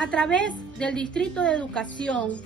A través del Distrito de Educación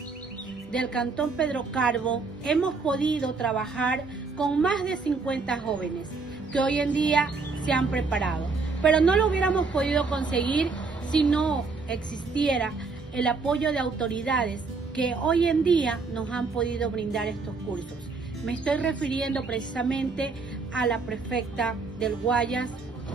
del Cantón Pedro Carbo hemos podido trabajar con más de 50 jóvenes que hoy en día se han preparado. Pero no lo hubiéramos podido conseguir si no existiera el apoyo de autoridades que hoy en día nos han podido brindar estos cursos. Me estoy refiriendo precisamente a la prefecta del Guayas,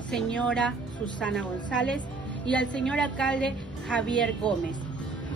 señora Susana González, y al señor alcalde Javier Gómez.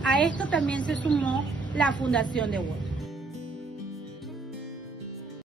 A esto también se sumó la Fundación de Huelva.